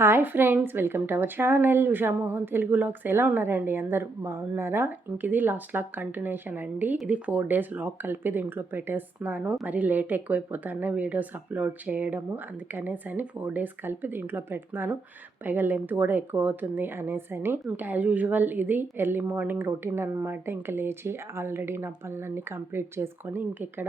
Hi friends welcome to our channel. Ushamohan Telugu vlogs ఎలా ఉన్నారండి? అందరూ బాగున్నారా? ఇంక ఇది లాస్ట్ లాగ్ కంటిన్యూషన్ అండి. ఇది ఫోర్ డేస్ లాగ్ కలిపి దీంట్లో పెట్టేస్తున్నాను. మరి లేట్ ఎక్కువైపోతాను వీడియోస్ అప్లోడ్ చేయడము అందుకనేసి అని ఫోర్ డేస్ కలిపి దీంట్లో పెడుతున్నాను. పైగా లెంత్ కూడా ఎక్కువ అవుతుంది అనేసి అని. ఇంకా యాజ్ యూజువల్ ఇది ఎర్లీ మార్నింగ్ రొటీన్ అనమాట ఇంకా లేచి ఆల్రెడీ నా పనులన్నీ కంప్లీట్ చేసుకొని ఇంకెక్కడ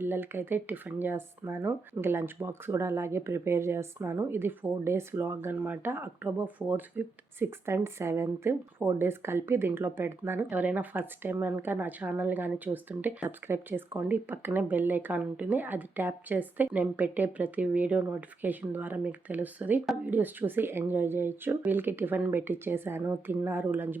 పిల్లలకైతే టిఫిన్ చేస్తున్నాను. ఇంకా లంచ్ బాక్స్ కూడా అలాగే ప్రిపేర్ చేస్తున్నాను. ఇది ఫోర్ డేస్ వ్లాగ్ అనమాట October fourth fifth sixth and seventh four days కలిపి దీంట్లో పెడుతున్నాను. ఎవరైనా ఫస్ట్ టైం కనుక నా ఛానల్ కానీ చూస్తుంటే సబ్స్క్రైబ్ చేసుకోండి. పక్కనే బెల్ ఐకాన్ ఉంటుంది. అది ట్యాప్ చేస్తే నేను పెట్టే ప్రతి వీడియో నోటిఫికేషన్ ద్వారా మీకు తెలుస్తుంది. ఆ వీడియోస్ చూసి ఎంజాయ్ చేయొచ్చు. వీళ్ళకి టిఫిన్ పెట్టించేసాను తిన్నారు. లంచ్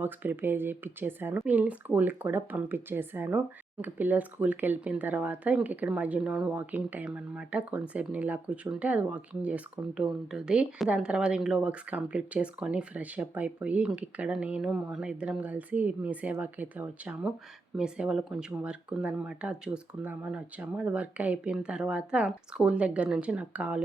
బాక్స్ ప్రిపేర్ చేయించేసాను వీళ్ళని స్కూల్కి కూడా పంపించేశాను ఇంకా పిల్లలు స్కూల్కి వెళ్ళిపోయిన తర్వాత ఇంక ఇక్కడ మధ్యలో వాకింగ్ టైం అనమాట కొంతసేపు ఇలా కూర్చుంటే అది వాకింగ్ చేసుకుంటూ ఉంటుంది. దాని తర్వాత ఇంట్లో వర్క్స్ కంప్లీట్ చేసుకొని ఫ్రెష్ అప్ అయిపోయి ఇంక ఇక్కడ నేను మోహన ఇద్దరం కలిసి మీ సేవకి అయితే వచ్చాము. మీ సేవలో కొంచెం వర్క్ ఉందనమాట అది చూసుకుందామని వచ్చాము. అది వర్క్ అయిపోయిన తర్వాత స్కూల్ దగ్గర నుంచి నాకు కాల్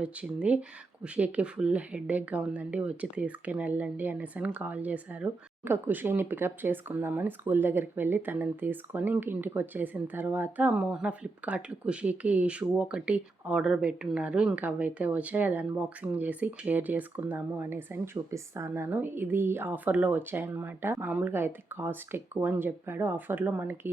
వచ్చింది. ఖుషీకి ఫుల్ హెడేక్గా ఉందండి. వచ్చి తీసుకుని వెళ్ళండి అనేసి అని కాల్ చేశారు. ఇంకా ఖుషీని పికప్ చేసుకుందామని స్కూల్ దగ్గరికి వెళ్ళి తనని తీసుకొని ఇంక ఇంటికి వచ్చేసిన తర్వాత మోహన ఫ్లిప్కార్ట్లో ఖుషీకి షూ ఒకటి ఆర్డర్ పెట్టున్నారు. ఇంకా అవైతే వచ్చాయి. అది అన్బాక్సింగ్ చేసి షేర్ చేసుకుందాము అనేసి అని చూపిస్తాను ఇది ఆఫర్లో వచ్చాయన్నమాట. మామూలుగా అయితే కాస్ట్ ఎక్కువ అని చెప్పాడు. ఆఫర్లో మనకి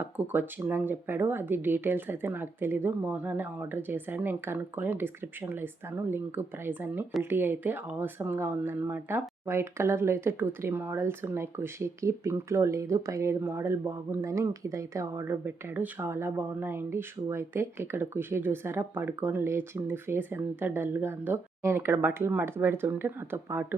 తక్కువకి వచ్చిందని చెప్పాడు. అది డీటెయిల్స్ అయితే నాకు తెలీదు. మోహన్ ఆర్డర్ చేశాడు. నేను కనుక్కొని డిస్క్రిప్షన్లో ఇస్తాను. లింక్ ప్రైస్ అన్ని క్వాలిటీ అయితే అవసరంగా ఉందన్నమాట. వైట్ కలర్లో అయితే టూ త్రీ మోడల్స్ ఉన్నాయి కృషికి. పింక్లో లేదు. పైగా ఇది మోడల్ బాగుందని ఇంక ఇదైతే ఆర్డర్ పెట్టాడు. చాలా బాగున్నాయండి. షూ అయితే. ఇక్కడ ఖుషి చూసారా? పడుకొని లేచింది. ఫేస్ ఎంత డల్గా ఉందో. నేను ఇక్కడ బట్టలు మడత పెడుతుంటే నాతో పాటు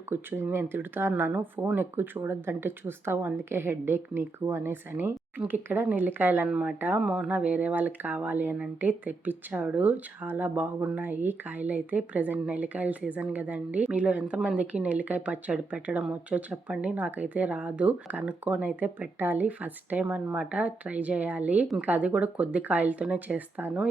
కూర్చుని నేను తిడుతా అన్నాను ఫోన్ ఎక్కువ చూడొద్దంటే చూస్తావు అందుకే హెడ్ఏక్ నీకు అనేసి అని ఇంక ఇక్కడ నెల్లికాయలు అనమాట మోహన వేరే వాళ్ళకి కావాలి అని అంటే తెప్పించాడు. చాలా బాగున్నాయి కాయలు అయితే ప్రజెంట్ నెల్లికాయల సీజన్ కదండి. మీలో ఎంతమందికి నెల్లికాయ పచ్చడి పెట్టడం వచ్చో చెప్పండి. నాకైతే రాదు. కనుక్కొని అయితే పెట్టాలి. ఫస్ట్ టైం అనమాట ట్రై చేయాలి. ఇంకా అది కూడా కొద్ది కాయలతోనే చేస్తాను.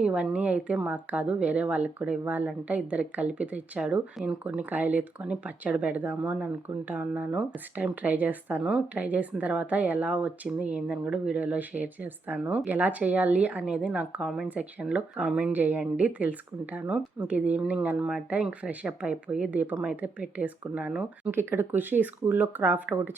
ఇవన్నీ అయితే మాకు కాదు. వేరే వాళ్ళకి కూడా ఇవ్వాలంట. ఇద్దరికి కలిపి తెచ్చాడు ఇచ్చాడు నేను కొన్ని కాయలు ఎత్తుకొని పచ్చడి పెడదాము అని అనుకుంటా ఉన్నాను. ఫస్ట్ టైం ట్రై చేస్తాను. ట్రై చేసిన తర్వాత ఎలా వచ్చింది ఏందని కూడా వీడియోలో షేర్ చేస్తాను. ఎలా చేయాలి అనేది నాకు కామెంట్ సెక్షన్లో కామెంట్ చేయండి తెలుసుకుంటాను. ఇంక ఇది ఈవినింగ్ అనమాట ఇంక ఫ్రెష్ అప్ అయిపోయి దీపం అయితే పెట్టేసుకున్నాను. ఇంక ఇక్కడ ఖుషి స్కూల్లో క్రాఫ్ట్ ఒకటి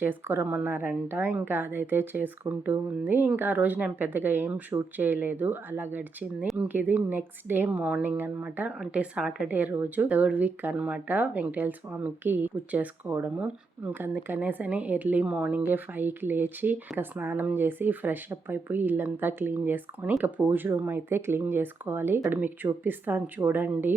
చేసుకోరమన్నారంట ఇంకా అదైతే చేసుకుంటూ ఉంది. ఇంకా ఆ రోజు నేను పెద్దగా ఏం షూట్ చేయలేదు. అలా గడిచింది. ఇంక ఇది నెక్స్ట్ డే మార్నింగ్ అనమాట అంటే సాటర్డే రోజు థర్డ్ వీక్ వీక్ అనమాట వెంకటేశ్వర స్వామికి పూజ చేసుకోవడము. ఇంకా అందుకనేసి అని ఎర్లీ మార్నింగే ఫైవ్కి లేచి ఇంకా స్నానం చేసి ఫ్రెష్ అప్ అయిపోయి ఇల్లంతా క్లీన్ చేసుకొని ఇంకా పూజ రూమ్ అయితే క్లీన్ చేసుకోవాలి. ఇక్కడ మీకు చూపిస్తాను చూడండి.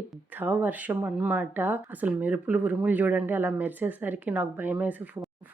పెద్ద వర్షం అనమాట అసలు మెరుపులు ఉరుములు చూడండి అలా మెరిసేసరికి నాకు భయం వేసి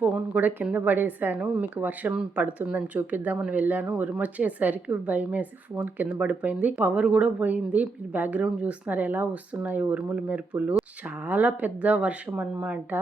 ఫోన్ కూడా కింద పడేసాను మీకు వర్షం పడుతుందని చూపిద్దామని వెళ్ళాను. ఉరుమొచ్చేసరికి భయం వేసి ఫోన్ కింద పడిపోయింది. పవర్ కూడా పోయింది. మీరు బ్యాక్గ్రౌండ్ చూస్తున్నారు. ఎలా వస్తున్నాయి ఉరుములు మెరుపులు? చాలా పెద్ద వర్షం అనమాట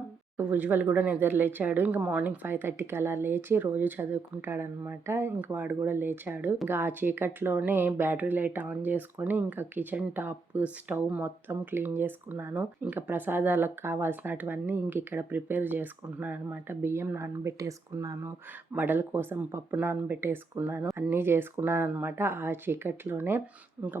ఉజ్వల్ కూడా నిద్ర లేచాడు. ఇంకా మార్నింగ్ ఫైవ్ థర్టీకి అలా లేచి రోజు చదువుకుంటాడనమాట. ఇంకా వాడు కూడా లేచాడు. ఇంకా ఆ చీకట్లోనే బ్యాటరీ లైట్ ఆన్ చేసుకొని ఇంకా కిచెన్ టాప్ స్టవ్ మొత్తం క్లీన్ చేసుకున్నాను. ఇంకా ప్రసాదాలకు కావాల్సినటువన్నీ ఇంక ఇక్కడ ప్రిపేర్ చేసుకుంటున్నాను అనమాట బియ్యం నానబెట్టేసుకున్నాను. వడల కోసం పప్పు నానబెట్టేసుకున్నాను. అన్నీ చేసుకున్నాను అనమాట ఆ చీకట్లోనే. ఇంకా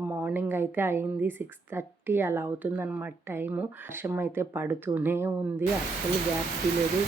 మార్నింగ్ అయితే అయింది. సిక్స్ థర్టీ అలా అవుతుందన్నమాట టైము. వర్షం అయితే పడుతూనే ఉంది. అసలు గ్యాప్ లేదు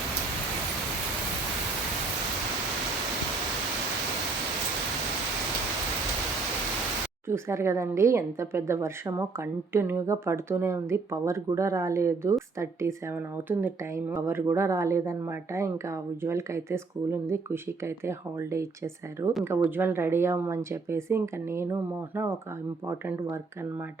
చూసారు కదండి ఎంత పెద్ద వర్షమో కంటిన్యూగా పడుతూనే ఉంది. పవర్ కూడా రాలేదు. థర్టీ సెవెన్ అవుతుంది టైం పవర్ కూడా రాలేదన్నమాట. ఇంకా ఉజ్వల్కి అయితే స్కూల్ ఉంది. ఖుషికి అయితే హాలిడే ఇచ్చేసారు ఇంకా ఉజ్వల్ రెడీ అవ్వమని చెప్పేసి ఇంకా నేను మోహన ఒక ఇంపార్టెంట్ వర్క్ అనమాట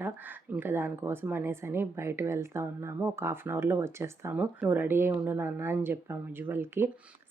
ఇంకా దానికోసం అనేసి అని బయట వెళ్తా ఉన్నాము. ఒక హాఫ్ అన్ అవర్లో వచ్చేస్తాము. నువ్వు రెడీ అయి ఉండు నాన్న అని చెప్పాము ఉజ్వల్కి.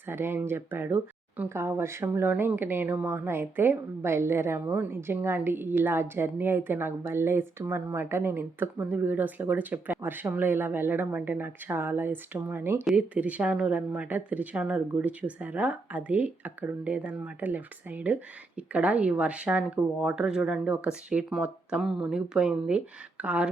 సరే అని చెప్పాడు. ఇంకా ఆ వర్షంలోనే ఇంక నేను మోహన అయితే బయలుదేరాము. నిజంగా అండి ఇలా జర్నీ అయితే నాకు భలే ఇష్టం అనమాట నేను ఇంతకుముందు వీడియోస్లో కూడా చెప్పాను వర్షంలో ఇలా వెళ్ళడం అంటే నాకు చాలా ఇష్టం అని. ఇది తిరుచానూర్ అనమాట తిరుచానూర్ గుడి చూసారా? అది అక్కడ ఉండేదన్నమాట లెఫ్ట్ సైడ్. ఇక్కడ ఈ వర్షానికి వాటర్ చూడండి ఒక స్ట్రీట్ మొత్తం మునిగిపోయింది. కార్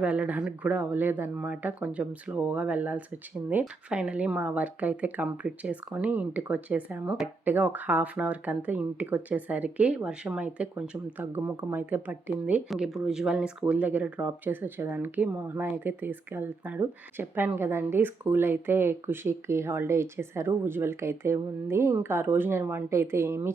వెళ్ళడానికి కూడా అవ్వలేదన్నమాట. కొంచెం స్లోగా వెళ్ళాల్సి వచ్చింది. ఫైనలీ మా వర్క్ అయితే కంప్లీట్ చేసుకొని ఇంటికి వచ్చేసాము. కరెక్ట్గా ఒక హాఫ్ అన్ అవర్కి అంతా ఇంటికి వచ్చేసరికి వర్షం అయితే కొంచెం తగ్గుముఖం అయితే పట్టింది. ఇంక ఇప్పుడు ఉజ్వల్ని స్కూల్ దగ్గర డ్రాప్ చేసి వచ్చేదానికి మోహన అయితే తీసుకెళ్తున్నాడు. చెప్పాను కదండి స్కూల్ అయితే ఖుషికి హాలిడే ఇచ్చేశారు ఉజ్వల్కి అయితే ఉంది. ఇంకా ఆ రోజు నేను వంట అయితే ఏమీ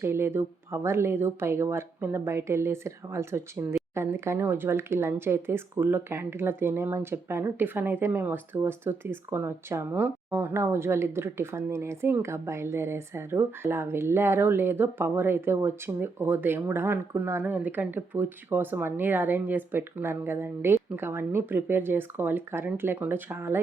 చేయలేదు పవర్ లేదు పైగా వర్క్ మీద బయట వెళ్ళేసి రావాల్సి వచ్చింది అందుకని ఉజ్వల్కి లంచ్ అయితే స్కూల్లో క్యాంటీన్లో తినేమని చెప్పాను. టిఫిన్ అయితే మేము వస్తూ వస్తూ తీసుకొని వచ్చాము మోహన ఉజ్వల్ ఇద్దరు టిఫిన్ తినేసి ఇంకా బయలుదేరేశారు. అలా వెళ్ళారో లేదో పవర్ అయితే వచ్చింది. ఓ దేవుడా అనుకున్నాను. ఎందుకంటే పూజ కోసం అన్ని అరేంజ్ చేసి పెట్టుకున్నాను కదండి. ఇంకా అవన్నీ ప్రిపేర్ చేసుకోవాలి. కరెంట్ లేకుండా చాలా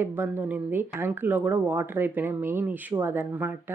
ఇబ్బంది ఉన్నింది. ట్యాంకులో కూడా వాటర్ అయిపోయినాయి. మెయిన్ ఇష్యూ అదనమాట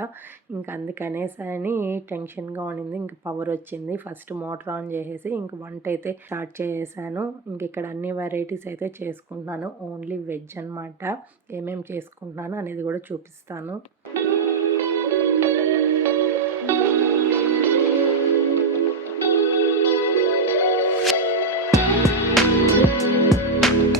ఇంకా అందుకనేసని టెన్షన్గా ఉండింది ఇంకా పవర్ వచ్చింది. ఫస్ట్ మోటార్ ఆన్ చేసేసి ఇంకా వంట అయితే స్టార్ట్ చేసేసాను. ఇంక ఇక్కడ అన్ని వెరైటీస్ అయితే చేసుకుంటున్నాను. ఓన్లీ వెజ్ అనమాట ఏమేమి చేసుకుంటున్నాను అనేది కూడా చూపిస్తాను.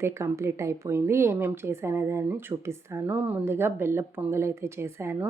అయితే కంప్లీట్ అయిపోయింది. ఏమేమి చేశానది అని చూపిస్తాను. ముందుగా బెల్లం పొంగల్ అయితే చేశాను.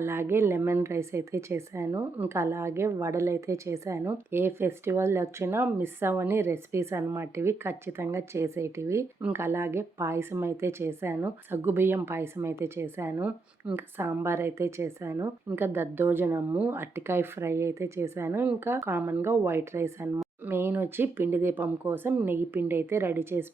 అలాగే లెమన్ రైస్ అయితే చేశాను. ఇంకా అలాగే వడలు అయితే చేశాను. ఏ ఫెస్టివల్ వచ్చినా మిస్ అవ్వని రెసిపీస్ అనమాట ఇవి. ఖచ్చితంగా చేసేటివి. ఇంకా అలాగే పాయసం అయితే చేశాను. సగ్గుబియ్యం పాయసం అయితే చేశాను. ఇంకా సాంబార్ అయితే చేశాను. ఇంకా దద్దోజనము అట్టికాయ ఫ్రై అయితే చేశాను. ఇంకా కామన్గా వైట్ రైస్ అనమాట మెయిన్ వచ్చి పిండి దీపం కోసం నెయ్యి పిండి అయితే రెడీ చేసి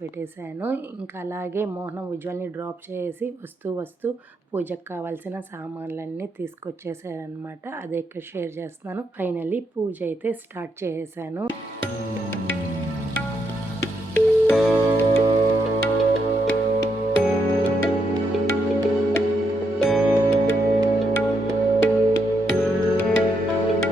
పెట్టేశాను. ఇంకా అలాగే మోహనం ఉజ్వల్ని డ్రాప్ చేసి వస్తూ వస్తూ పూజకు కావాల్సిన సామాన్లన్నీ తీసుకొచ్చేసారనమాట అదే ఇక్కడ షేర్ చేస్తున్నాను. ఫైనల్లీ పూజ అయితే స్టార్ట్ చేసేసాను.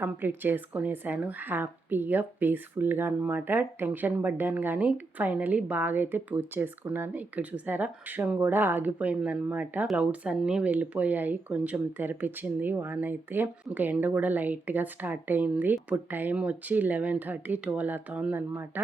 కంప్లీట్ చేసుకునేసాను. హ్యాపీగా పీస్ఫుల్గా అనమాట టెన్షన్ పడ్డాను కానీ ఫైనలీ బాగా అయితే పూజ చేసుకున్నాను. ఇక్కడ చూసారా? వర్షం కూడా ఆగిపోయిందనమాట క్లౌడ్స్ అన్నీ వెళ్ళిపోయాయి. కొంచెం తెరపించింది వాన అయితే ఇంకా ఎండ కూడా లైట్గా స్టార్ట్ అయింది. ఇప్పుడు టైం వచ్చి లెవెన్ థర్టీ ట్వెల్వ్ అవుతుందన్నమాట.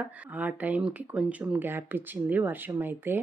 ఆ టైంకి కొంచెం గ్యాప్ ఇచ్చింది వర్షం అయితే.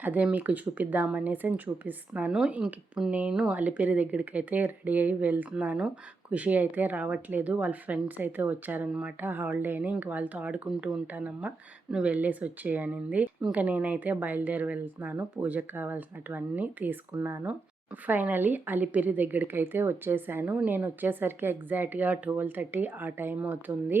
అదే మీకు చూపిద్దామనేసి చూపిస్తున్నాను. ఇంక ఇప్పుడు నేను అలిపిరి దగ్గరికి అయితే రెడీ అయ్యి వెళ్తున్నాను. ఖుషి అయితే రావట్లేదు. వాళ్ళ ఫ్రెండ్స్ అయితే వచ్చారనమాట హాలిడే అని. ఇంక వాళ్ళతో ఆడుకుంటూ ఉంటానమ్మా. నువ్వు వెళ్ళేసి వచ్చేయనింది. ఇంకా నేనైతే బయలుదేరి వెళ్తున్నాను. పూజకు కావాల్సినటువన్నీ తీసుకున్నాను. ఫైనలీ అలిపిరి దగ్గరికి అయితే వచ్చేసాను. నేను వచ్చేసరికి ఎగ్జాక్ట్గా ట్వెల్వ్ థర్టీ ఆ టైం అవుతుంది.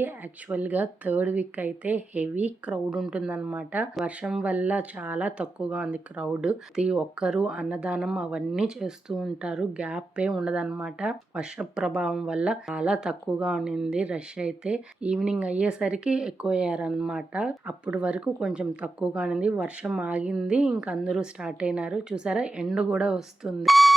యాక్చువల్గా థర్డ్ వీక్ అయితే హెవీ క్రౌడ్ ఉంటుందన్నమాట. వర్షం వల్ల చాలా తక్కువగా ఉంది క్రౌడ్. ప్రతి ఒక్కరు అన్నదానం అవన్నీ చేస్తూ ఉంటారు. గ్యాపే ఉండదన్నమాట. వర్ష ప్రభావం వల్ల చాలా తక్కువగా ఉన్నింది రష్ అయితే ఈవినింగ్ అయ్యేసరికి ఎక్కువ అప్పటి అప్పుడు వరకు కొంచెం తక్కువగా ఉన్నింది వర్షం ఆగింది. ఇంక అందరూ స్టార్ట్ అయినారు. చూసారా? ఎండ కూడా వస్తుంది.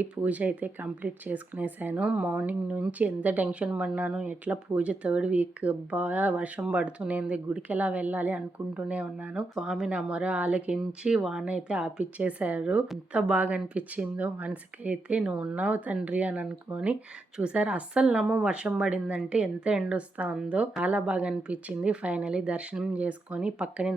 ఫైనలీ పూజ అయితే కంప్లీట్ చేసుకునేసాను. మార్నింగ్ నుంచి ఎంత టెన్షన్ పడినాను ఎట్లా పూజ థర్డ్ వీక్ బాగా వర్షం పడుతూనే గుడికి ఎలా వెళ్ళాలి అనుకుంటూనే ఉన్నాను. స్వామి నా మొర ఆలకించి వాన అయితే ఆపిచ్చేశారు. ఎంత బాగా అనిపించిందో మనసుకి అయితే నువ్వు ఉన్నావు తండ్రి అని అనుకొని చూసారు. అస్సలు నమ్మ వర్షం పడిందంటే ఎంత ఎండొస్తా ఉందో చాలా బాగా అనిపించింది ఫైనలీ దర్శనం చేసుకొని పక్కనే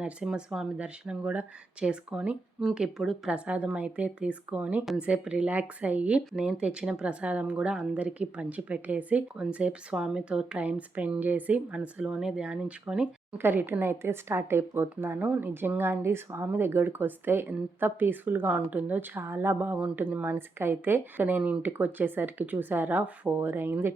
నరసింహస్వామి దర్శనం కూడా చేసుకొని ఇంకెప్పుడు ప్రసాదం అయితే తీసుకొని కొంతసేపు రిలాక్స్ అయ్యి నేను తెచ్చిన ప్రసాదం కూడా అందరికీ పంచిపెట్టేసి కొంతసేపు స్వామితో టైం స్పెండ్ చేసి మనసులోనే ధ్యానించుకొని ఇంకా రిటర్న్ అయితే స్టార్ట్ అయిపోతున్నాను. నిజంగా అండి స్వామి దగ్గరికి వస్తే ఎంత పీస్ఫుల్గా ఉంటుందో చాలా బాగుంటుంది మనసుకి అయితే ఇక నేను ఇంటికి వచ్చేసరికి చూసారా ఫోర్ అయింది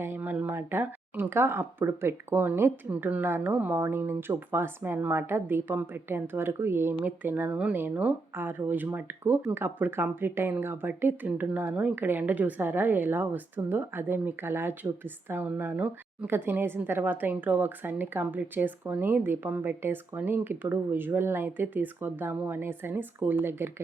టైం అనమాట ఇంకా అప్పుడు పెట్టుకొని తింటున్నాను. మార్నింగ్ నుంచి ఉపవాసమే అనమాట దీపం పెట్టేంత వరకు ఏమీ తినను నేను ఆ రోజు మటుకు. ఇంకా అప్పుడు కంప్లీట్ అయింది కాబట్టి తింటున్నాను. ఇక్కడ ఎండ చూసారా? ఎలా వస్తుందో అదే మీకు అలా చూపిస్తా ఉన్నాను. ఇంకా తినేసిన తర్వాత ఇంట్లో వర్క్స్ అన్ని కంప్లీట్ చేసుకొని దీపం పెట్టేసుకొని ఇంక ఇప్పుడు విజువల్ని అయితే తీసుకొద్దాము అనేసి అని స్కూల్ దగ్గరికి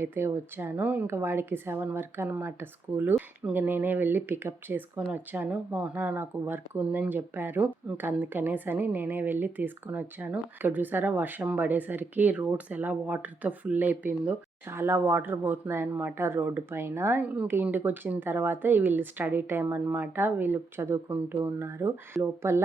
అయితే వచ్చాను. ఇంకా వాడికి సెవెన్ వర్క్ అనమాట స్కూలు. ఇంకా నేనే వెళ్ళి పికప్ చేసుకొని వచ్చాను. మోహన నాకు వర్క్ ఉందని చెప్పారు. ఇంకా అందుకనేసి అని నేనే వెళ్ళి తీసుకొని వచ్చాను ఇక్కడ చూసారా వర్షం పడేసరికి రోడ్స్ ఎలా వాటర్తో ఫుల్ అయిపోయిందో. చాలా వాటర్ పోతున్నాయి అనమాట రోడ్డు పైన. ఇంక ఇంటికి వచ్చిన తర్వాత వీళ్ళు స్టడీ టైం అనమాట వీళ్ళు చదువుకుంటూ ఉన్నారు. లోపల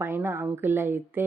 పైన అంకుల్ అయితే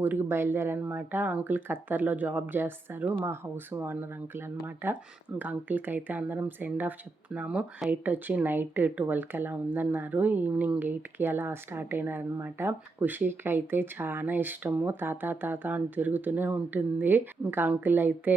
ఊరికి బయలుదేరనమాట అంకుల్ ఖత్తర్లో జాబ్ చేస్తారు. మా హౌస్ ఓనర్ అంకుల్ అనమాట ఇంకా అంకుల్కి అయితే అందరం సెండ్ ఆఫ్ చెప్తున్నాము. నైట్ వచ్చి నైట్ ట్వెల్వ్కి అలా ఉందన్నారు. ఈవినింగ్ ఎయిట్కి అలా స్టార్ట్ అయినారనమాట ఖుషికి అయితే చాలా ఇష్టము. తాత తాత అని తిరుగుతూనే ఉంటుంది. ఇంకా అంకుల్ అయితే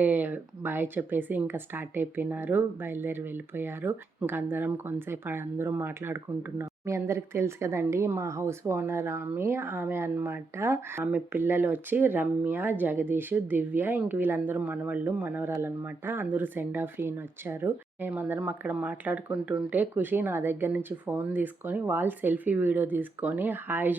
బాయ్ చెప్పేసి ఇంకా స్టార్ట్ అయిపోయినారు బయలుదేరి వెళ్ళిపోయారు. ఇంకా అందరం కొంతసేపు అందరం మాట్లాడుకుంటున్నాం. మీ అందరికి తెలుసు కదండి మా హౌస్ ఓనర్ ఆమె ఆమె అన్నమాట. ఆమె పిల్లలు వచ్చి రమ్య జగదీష్ దివ్య ఇంక వీళ్ళందరూ మనవాళ్ళు మనవరాలు అనమాట అందరూ సెండ్ ఆఫ్ ఈయన వచ్చారు. మేమందరం అక్కడ మాట్లాడుకుంటుంటే ఖుషి నా దగ్గర నుంచి ఫోన్ తీసుకొని వాళ్ళు సెల్ఫీ వీడియో తీసుకొని హాయ్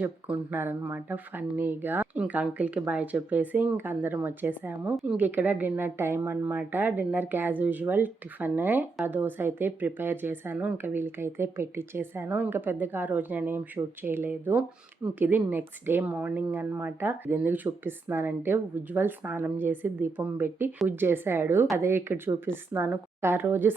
చెప్పుకుంటున్నారనమాట ఫన్నీగా. ఇంకా అంకుల్కి బాయ్ చెప్పేసి ఇంకా అందరం వచ్చేసాము. ఇంక ఇక్కడ డిన్నర్ టైం అన్నమాట. డిన్నర్కి యాజ్ యూజువల్ టిఫిన్. ఆ దోశ అయితే ప్రిపేర్ చేశాను. ఇంకా వీళ్ళకైతే పెట్టించేసాను ఇంకా పెద్దగా ఆ రోజు నేను ఏం షూట్ చేయలేదు. ఇంక ఇది నెక్స్ట్ డే మార్నింగ్ అన్నమాట. ఇది ఎందుకు చూపిస్తున్నానంటే ఉజ్వల్ స్నానం చేసి దీపం పెట్టి పూజ చేశాడు. అదే ఇక్కడ చూపిస్తున్నాను. ఆ రోజు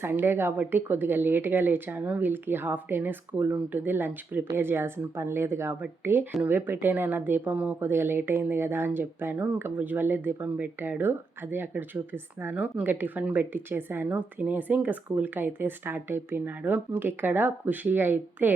సండే కాబట్టి కొద్దిగా లేట్గా లేచాను. వీళ్ళకి హాఫ్ డేనే స్కూల్ ఉంటుంది. లంచ్ ప్రిపేర్ చేయాల్సిన పని లేదు కాబట్టి నువ్వే పెట్టేనైనా దీపము కొద్దిగా లేట్ అయింది కదా అని చెప్పాను. ఇంకా ఉజ్వల్లే దీపం పెట్టాడు. అదే అక్కడ చూపిస్తున్నాను. ఇంకా టిఫిన్ పెట్టించేసాను తినేసి ఇంకా స్కూల్కి అయితే స్టార్ట్ అయిపోయినాడు. ఇంక ఇక్కడ ఖుషి అయితే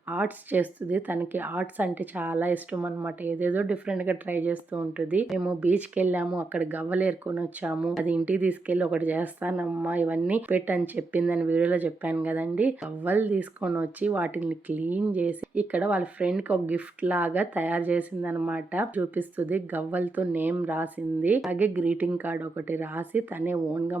ఆర్ట్స్ చేస్తుంది. తనకి ఆర్ట్స్ అంటే చాలా ఇష్టం అనమాట ఏదేదో డిఫరెంట్గా ట్రై చేస్తూ ఉంటుంది. మేము బీచ్కి వెళ్ళాము అక్కడ గవ్వలు ఏరుకొని వచ్చాము. అది ఇంటికి తీసుకెళ్ళి ఒకటి చేస్తానమ్మా ఇవన్నీ పెట్టని చెప్పిందని వీడియోలో చెప్పాను కదండి. గవ్వలు తీసుకొని వచ్చి వాటిని క్లీన్ చేసి ఇక్కడ వాళ్ళ ఫ్రెండ్కి ఒక గిఫ్ట్ లాగా తయారు చేసింది అనమాట చూపిస్తుంది. గవ్వలతో నేమ్ రాసింది. అలాగే గ్రీటింగ్ కార్డ్ ఒకటి రాసి తనే ఓన్గా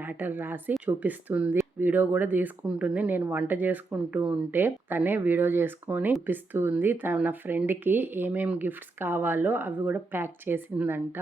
మ్యాటర్ రాసి చూపిస్తుంది. వీడియో కూడా తీసుకుంటుంది. నేను వంట చేసుకుంటూ ఉంటే తనే వీడియో చేసుకొని ఇప్పిస్తూ ఉంది. తన ఫ్రెండ్కి ఏమేమి గిఫ్ట్స్ కావాలో అవి కూడా ప్యాక్ చేసిందంట.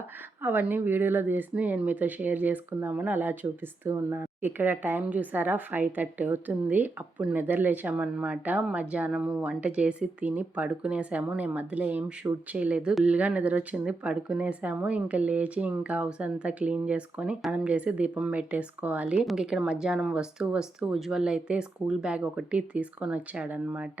అవన్నీ వీడియోలో తీసి నేను మీతో షేర్ చేసుకుందామని అలా చూపిస్తూ ఉన్నాను. ఇక్కడ టైం చూసారా? ఫైవ్ థర్టీ అవుతుంది. అప్పుడు నిద్రలేచామన్నమాట మధ్యాహ్నము వంట చేసి తిని పడుకునేసాము. నేను మధ్యలో ఏం షూట్ చేయలేదు. ఫుల్గా నిద్ర వచ్చింది పడుకునేసాము. ఇంకా లేచి ఇంకా హౌస్ అంతా క్లీన్ చేసుకొని స్నానం చేసి దీపం పెట్టేసుకోవాలి. ఇంక ఇక్కడ మధ్యాహ్నం వస్తూ వస్తూ ఉజ్వల్ అయితే స్కూల్ బ్యాగ్ ఒకటి తీసుకొని వచ్చాడనమాట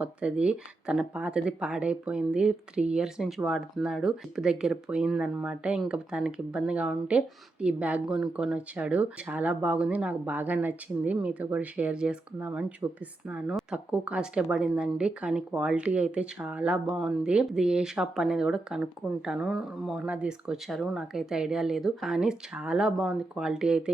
కొత్తది. తన పాతది పాడైపోయింది. త్రీ ఇయర్స్ నుంచి వాడుతున్నాడు. జిప్ దగ్గర పోయిందనమాట ఇంకా తనకి ఇబ్బందిగా ఉంటే ఈ బ్యాగ్ కొనుక్కొని వచ్చాడు. చాలా బాగుంది. నాకు బాగా నచ్చింది. మీతో కూడా షేర్ చేసుకుందామని చూపిస్తున్నాను. తక్కువ కాస్టే పడిందండి. కానీ క్వాలిటీ అయితే చాలా బాగుంది. ఇది ఏ షాప్ అనేది కూడా కనుక్కుంటాను. మోహనా తీసుకొచ్చారు. నాకైతే ఐడియా లేదు. కానీ చాలా బాగుంది క్వాలిటీ అయితే.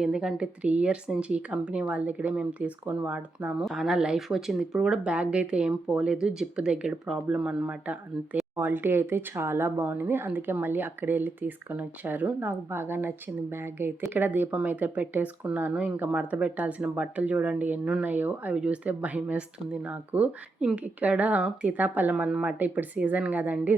ఎందుకంటే త్రీ ఇయర్స్ నుంచి ఈ కంపెనీ వాళ్ళ దగ్గరే మేము తీసుకొని వాడుతున్నాము. చాలా లైఫ్ వచ్చింది. ఇప్పుడు కూడా బ్యాగ్ అయితే ఏం పోలేదు. జిప్ దగ్గర ప్రాబ్లం అన్నమాట. అంతే. క్వాలిటీ అయితే చాలా బాగుంది. అందుకే మళ్ళీ అక్కడే వెళ్ళి తీసుకొని వచ్చారు నాకు బాగా నచ్చింది బ్యాగ్ అయితే. ఇక్కడ దీపం అయితే పెట్టేసుకున్నాను. ఇంకా మడత పెట్టాల్సిన బట్టలు చూడండి ఎన్ని ఉన్నాయో అవి చూస్తే భయం వేస్తుంది నాకు. ఇంక ఇక్కడ సీతాఫలం అన్నమాట. ఇప్పుడు సీజన్ కదండి.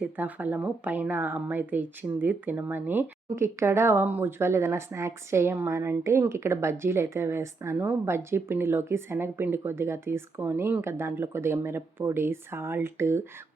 సీతాఫలము పైన అమ్మ అయితే ఇచ్చింది తినమని. ఇంక ఇక్కడ ఉజ్వల్ ఏదైనా స్నాక్స్ చేయమ్మానంటే ఇంక ఇక్కడ బజ్జీలు అయితే వేస్తాను. బజ్జీ పిండిలోకి శనగపిండి కొద్దిగా తీసుకొని ఇంకా దాంట్లో కొద్దిగా మిరప్పొడి సాల్ట్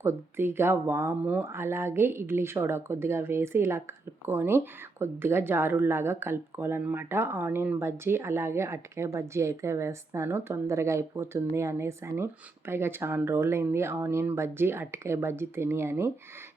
కొద్దిగా వాము అలాగే ఇడ్లీ సోడా కొద్దిగా వేసి ఇలా కలుపుకొని కొద్దిగా జారుల్లాగా కలుపుకోవాలన్నమాట. ఆనియన్ బజ్జీ అలాగే అటకాయ బజ్జీ అయితే వేస్తాను. తొందరగా అయిపోతుంది అనేసి అని పైగా చాలా రోజులైంది ఆనియన్ బజ్జీ అటకాయ బజ్జీ తిని అని.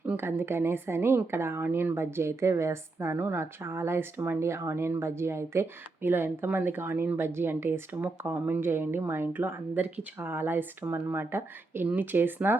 ఇంకా అందుకనేసి అని ఇక్కడ ఆనియన్ బజ్జీ అయితే వేస్తున్నాను. నాకు చాలా ఇష్టం అండి ఆనియన్ బజ్జీ అయితే. మీలో ఎంతమందికి ఆనియన్ బజ్జీ అంటే ఇష్టమో కామెంట్ చేయండి. మా ఇంట్లో అందరికీ చాలా ఇష్టం అనమాట ఎన్ని చేసినా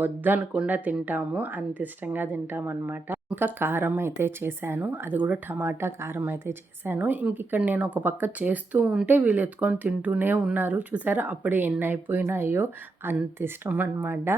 వద్దనకుండా తింటాము. అంత ఇష్టంగా తింటాం అనమాట ఇంకా కారం అయితే చేశాను. అది కూడా టమాటా కారం అయితే చేశాను. ఇంక ఇక్కడ నేను ఒక పక్క చేస్తూ ఉంటే వీళ్ళు ఎత్తుకొని తింటూనే ఉన్నారు. చూసారా? అప్పుడే ఎన్ని అయిపోయినాయో అంత ఇష్టం అనమాట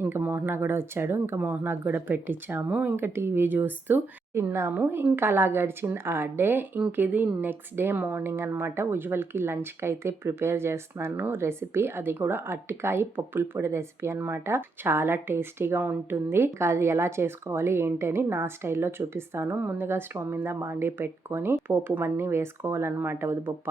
ఇంకా మోహనా కూడా వచ్చాడు. ఇంకా మోహనాకు కూడా పెట్టించాము. ఇంకా టీవీ చూస్తూ తిన్నాము. ఇంకా అలా గడిచింది ఆ డే. ఇంక ఇది నెక్స్ట్ డే మార్నింగ్ అనమాట ఉజ్వల్కి లంచ్కి అయితే ప్రిపేర్ చేస్తున్నాను రెసిపీ. అది కూడా అట్టికాయ పప్పుల పొడి రెసిపీ అనమాట చాలా టేస్టీగా ఉంటుంది. ఇంకా అది ఎలా చేసుకోవాలి ఏంటని నా స్టైల్లో చూపిస్తాను. ముందుగా స్టవ్ మీద బాండీ పెట్టుకొని పోపు అన్నీ వేసుకోవాలన్నమాట. ఉదిపప్పు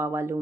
ఆవాలు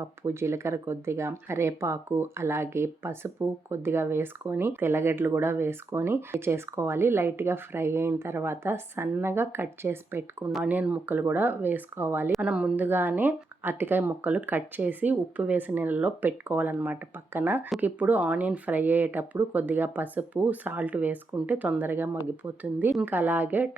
పప్పు జీలకర్ర కొద్దిగా కరేపాకు అలాగే పసుపు కొద్దిగా వేసుకొని తెల్లగడ్డలు కూడా వేసుకొని చేసుకోవాలి. లైట్ లైట్గా ఫ్రై అయిన తర్వాత సన్నగా కట్ చేసి పెట్టుకున్న ఆనియన్ ముక్కలు కూడా వేసుకోవాలి. మనం ముందుగానే అరటికాయ ముక్కలు కట్ చేసి ఉప్పు వేసిన నీళ్ళలో పెట్టుకోవాలన్నమాట పక్కన. ఇప్పుడు ఆనియన్ ఫ్రై అయ్యేటప్పుడు కొద్దిగా పసుపు సాల్ట్ వేసుకుంటే తొందరగా మగ్గిపోతుంది. ఇంకా అలాగే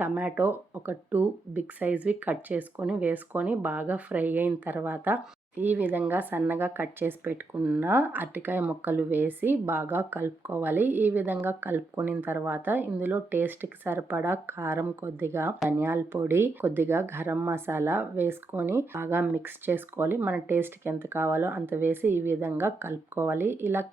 టమాటో ఒక టూ బిగ్ సైజ్వి కట్ చేసుకొని వేసుకొని బాగా ఫ్రై అయిన తర్వాత ఈ విధంగా సన్నగా కట్ చేసి పెట్టుకున్న అరటికాయ ముక్కలు వేసి బాగా కలుపుకోవాలి. ఈ విధంగా కలుపుకున్న తర్వాత ఇందులో టేస్ట్కి సరిపడా కారం కొద్దిగా ధనియాల పొడి కొద్దిగా గరం మసాలా వేసుకొని బాగా మిక్స్ చేసుకోవాలి. మన టేస్ట్కి ఎంత కావాలో అంత వేసి ఈ విధంగా కలుపుకోవాలి. ఇలా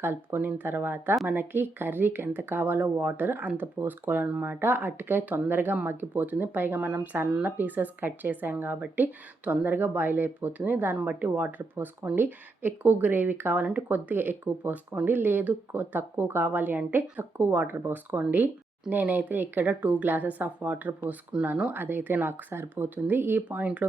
కలుపుకున్న తర్వాత మనకి కర్రీకి ఎంత కావాలో వాటర్ అంత పోసుకోవాలన్నమాట. అరటికాయ తొందరగా మగ్గిపోతుంది. పైగా మనం సన్న పీసెస్ కట్ చేసాం కాబట్టి తొందరగా బాయిల్ అయిపోతుంది. దాన్ని బట్టి వాటర్ వాటర్ పోసుకోండి. ఎక్కువ గ్రేవీ కావాలంటే కొద్దిగా ఎక్కువ పోసుకోండి. లేదు తక్కువ కావాలి అంటే తక్కువ వాటర్ పోసుకోండి. నేనైతే ఇక్కడ టూ గ్లాసెస్ ఆఫ్ వాటర్ పోసుకున్నాను. అదైతే నాకు సరిపోతుంది. ఈ పాయింట్లో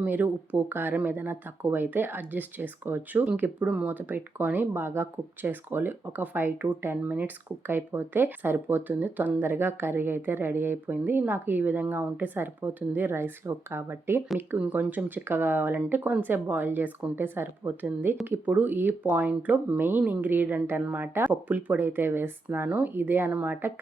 మీరు ఉప్పు కారం ఏదైనా తక్కువ అయితే అడ్జస్ట్ చేసుకోవచ్చు. ఇంక ఇప్పుడు మూత పెట్టుకొని బాగా కుక్ చేసుకోవాలి. ఒక five to ten minutes cook అయిపోతే సరిపోతుంది. తొందరగా కర్రీ అయితే రెడీ అయిపోయింది. నాకు ఈ విధంగా ఉంటే సరిపోతుంది రైస్లో కాబట్టి. మీకు ఇంకొంచెం చిక్కగా కావాలంటే కొంచెం బాయిల్ చేసుకుంటే సరిపోతుంది. ఇప్పుడు ఈ పాయింట్లో మెయిన్ ఇంగ్రీడియంట్ అనమాట పప్పుల పొడి అయితే వేస్తున్నాను. ఇదే అనమాట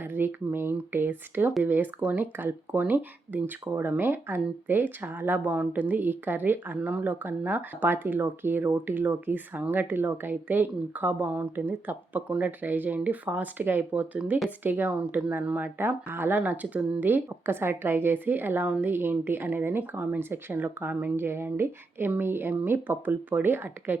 కర్రీకి మెయిన్ టేస్ట్ ఇది వేసుకొని కలుపుకొని దించుకోవడమే. అంతే చాలా బాగుంటుంది. ఈ కర్రీ అన్నంలో కన్నా చపాతీలోకి రోటీలోకి సంగటిలోకి అయితే ఇంకా బాగుంటుంది. తప్పకుండా ట్రై చేయండి. ఫాస్ట్గా అయిపోతుంది. టేస్టీగా ఉంటుంది అనమాట చాలా నచ్చుతుంది. ఒక్కసారి ట్రై చేసి ఎలా ఉంది ఏంటి అనేదని కామెంట్ సెక్షన్లో కామెంట్ చేయండి. ఎమ్మి ఎమ్మి పప్పుల పొడి అటకాయ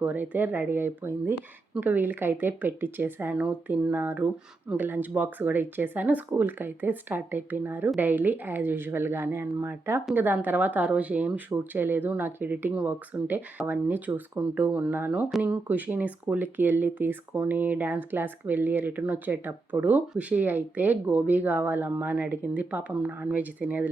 కూర అయితే రెడీ అయిపోయింది. ఇంకా వీళ్ళకైతే పెట్టిచ్చేసాను తిన్నారు. ఇంకా లంచ్ బాక్స్ కూడా ఇచ్చేసాను. స్కూల్కి అయితే అయితే స్టార్ట్ అయిపోయినారు. డైలీ యాజ్ యూజువల్ గానే అన్నమాట. ఇంకా దాని తర్వాత ఆ రోజు ఏం షూట్ చేయలేదు. నాకు ఎడిటింగ్ వర్క్స్ ఉంటే అవన్నీ చూసుకుంటూ ఉన్నాను. నేను ఖుషిని స్కూల్కి వెళ్ళి తీసుకొని డాన్స్ క్లాస్కి వెళ్ళి రిటర్న్ వచ్చేటప్పుడు ఖుషి అయితే గోబీ కావాలమ్మా అని అడిగింది. పాపం నాన్ వెజ్ తినేది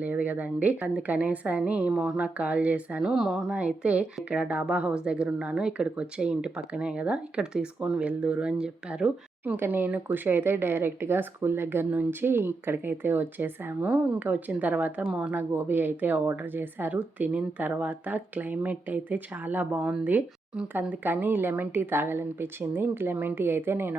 లేదు కదండి. అందుకనేసి అని మోహన కాల్ చేశాను. మోహన అయితే ఇక్కడ డాబా హౌస్ దగ్గర ఉన్నాను. ఇక్కడికి వచ్చే ఇంటి పక్కనే కదా. ఇక్కడ తీసుకొని వెళ్దురు అని చెప్పారు. ఇంకా నేను ఖుషి అయితే డైరెక్ట్గా స్కూల్ దగ్గర నుంచి ఇక్కడికైతే వచ్చేసాము. ఇంకా వచ్చిన తర్వాత మోహన గోబీ అయితే ఆర్డర్ చేశారు. తినిన తర్వాత క్లైమేట్ అయితే చాలా బాగుంది. ఇంక అందుకని లెమన్ టీ తాగాలనిపించింది. ఇంక లెమన్ టీ అయితే నేను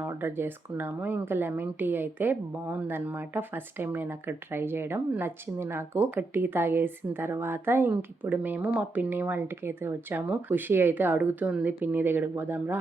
ఆర్డర్ చేసుకున్నాము. ఇంకా లెమన్ టీ అయితే బాగుందనమాట ఫస్ట్ టైం నేను అక్కడ ట్రై చేయడం. నచ్చింది నాకు. ఒక టీ తాగేసిన తర్వాత ఇంక ఇప్పుడు మేము మా పిన్ని వాళ్ళకి అయితే వచ్చాము. ఖుషి అయితే అడుగుతుంది పిన్ని దగ్గరికి పోదాం రా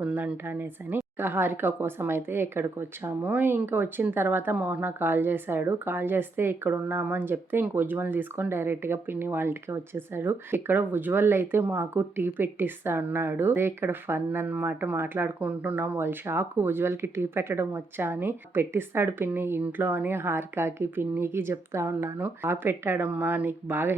ఉందంట అనేసి అని ఇంకా హారిక కోసం అయితే ఇక్కడికి వచ్చాము. ఇంకా వచ్చిన తర్వాత మోహన కాల్ చేశాడు. కాల్ చేస్తే ఇక్కడ ఉన్నాము అని చెప్తే ఇంక ఉజ్వల్ తీసుకొని డైరెక్ట్గా పిన్ని వాళ్ళకి వచ్చేసాడు. ఇక్కడ ఉజ్వల్ అయితే మాకు టీ పెట్టిస్తా అన్నాడు. అదే ఇక్కడ ఫన్ అన్నమాట. మాట్లాడుకుంటున్నాం. వాళ్ళ షాక్ ఉజ్వల్కి టీ పెట్టడం వచ్చా అని పెట్టిస్తాడు పిన్ని ఇంట్లో అని హారికకి పిన్నికి చెప్తా ఉన్నాను. ఆ పెట్టాడమ్మా. నీకు బాగా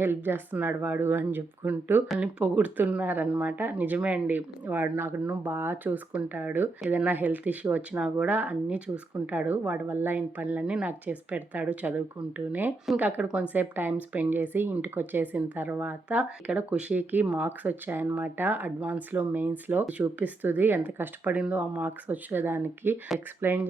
హెల్ప్ చేస్తున్నాడు వాడు అని చెప్పుకుంటూ వాళ్ళని పొగుడుతున్నారనమాట నిజమే అండి. వాడు నాకు బాగా చూసుకుంటాడు. ఏదైనా హెల్త్ ఇష్యూ వచ్చినా కూడా అన్ని చూసుకుంటాడు. వాడి వల్ల ఆయన పనులన్నీ నాకు చేసి పెడతాడు చదువుకుంటూనే. ఇంకా అక్కడ కొంతసేపు టైం స్పెండ్ చేసి ఇంటికి వచ్చేసిన తర్వాత ఇక్కడ ఖుషీకి మార్క్స్ వచ్చాయన్నమాట. అడ్వాన్స్లో మెయిన్స్లో చూపిస్తుంది. ఎంత కష్టపడిందో ఆ మార్క్స్ వచ్చేదానికి ఎక్స్ప్లెయిన్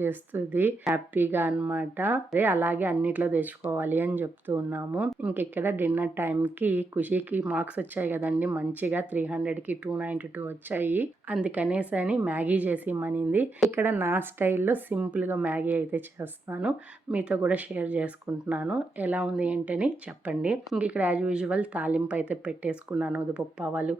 చేస్తుంది. హ్యాపీగా అన్నమాట. అదే అలాగే అన్నిట్లో తెచ్చుకోవాలి అని చెప్తూ ఉన్నాము. ఇంకెక్కడ డిన్నర్ టైం కి ఖుషీకి మార్క్స్ వచ్చాయి కదండి. మంచిగా త్రీ హండ్రెడ్కి టూ నైన్టీ టూ వచ్చాయి. అందుకనేసి అని మ్యాగీ చేసి మనీ ఇమ్మనింది ఇక్కడ నా స్టైల్లో సింపుల్గా మ్యాగీ అయితే చేస్తాను. మీతో కూడా షేర్ చేసుకుంటున్నాను. ఎలా ఉంది ఏంటని చెప్పండి. ఇంక ఇక్కడ యాజ్ యూజువల్ తాలింపు అయితే పెట్టేసుకున్నాను. ఉదిపప్పు ఆవాలు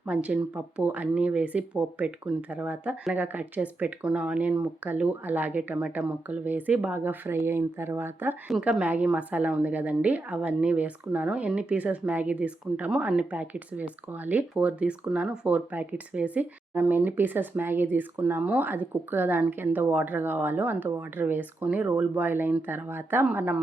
మంచిన పప్పు అన్నీ వేసి పోపు పెట్టుకున్న తర్వాత అనగా కట్ చేసి పెట్టుకున్న ఆనియన్ ముక్కలు అలాగే టమాటా ముక్కలు వేసి బాగా ఫ్రై అయిన తర్వాత ఇంకా మ్యాగీ మసాలా ఉంది కదండి అవన్నీ వేసుకున్నాను. ఎన్ని పీసెస్ మ్యాగీ తీసుకుంటామో అన్ని ప్యాకెట్స్ వేసుకోవాలి. ఫోర్ తీసుకున్నాను. ఫోర్ ప్యాకెట్స్ వేసి మనం ఎన్ని పీసెస్ మ్యాగీ తీసుకున్నామో అది కుక్ దానికి ఎంత వాటర్ కావాలో అంత వాటర్ వేసుకొని రోల్ బాయిల్ అయిన తర్వాత మనం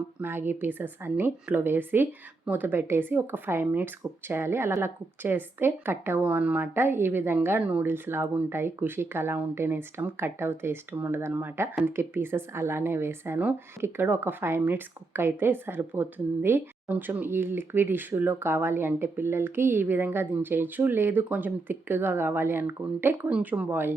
మ్యాగీ పీసెస్ అన్ని ఇట్లో వేసి మూత పెట్టేసి ఒక ఫైవ్ మినిట్స్ కుక్ చేయాలి. అలా అలా కుక్ చేస్తే కట్ అవ్వు అనమాట ఈ విధంగా నూడిల్స్ లాగా ఉంటాయి. ఖుషికి అలా ఉంటేనే ఇష్టం కట్ అవుతే ఇష్టం ఉండదు అనమాట అందుకే పీసెస్ అలానే వేసాను ఇక్కడ ఒక ఫైవ్ మినిట్స్ కుక్ అయితే సరిపోతుంది. కొంచెం ఈ లిక్విడ్ ఇష్యూలో కావాలి అంటే పిల్లలకి ఈ విధంగా దించేయచ్చు. లేదు కొంచెం థిక్గా కావాలి అనుకుంటే కొంచెం బాయిల్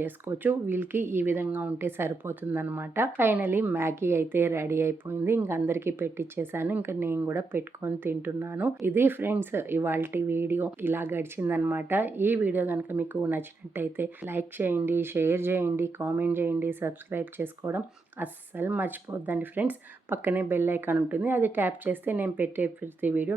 చేసుకోవచ్చు. వీళ్ళకి ఈ విధంగా ఉంటే సరిపోతుందనమాట ఫైనలీ మ్యాగీ అయితే రెడీ అయిపోయింది. ఇంక అందరికీ పెట్టించేసాను ఇంకా నేను కూడా పెట్టుకొని తింటున్నాను. ఇది ఫ్రెండ్స్ ఇవాళ వీడియో ఇలా గడిచిందనమాట ఈ వీడియో కనుక మీకు నచ్చినట్టయితే లైక్ చేయండి షేర్ చేయండి కామెంట్ చేయండి సబ్స్క్రైబ్ చేసుకోవడం అస్సలు మర్చిపోద్దండి ఫ్రెండ్స్. పక్కనే బెల్ ఐకాన్ ఉంటుంది. అది ట్యాప్ చేస్తే నేను పెట్టే ప్రతి వీడియో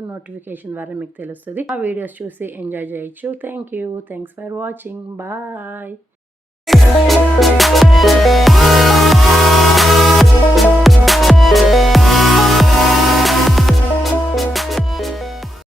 నోటిఫికేషన్ ద్వారా మీకు తెలుస్తుంది. ఆ వీడియోస్ చూసి ఎంజాయ్ చేయొచ్చు. Thank you. Thanks for watching. Bye.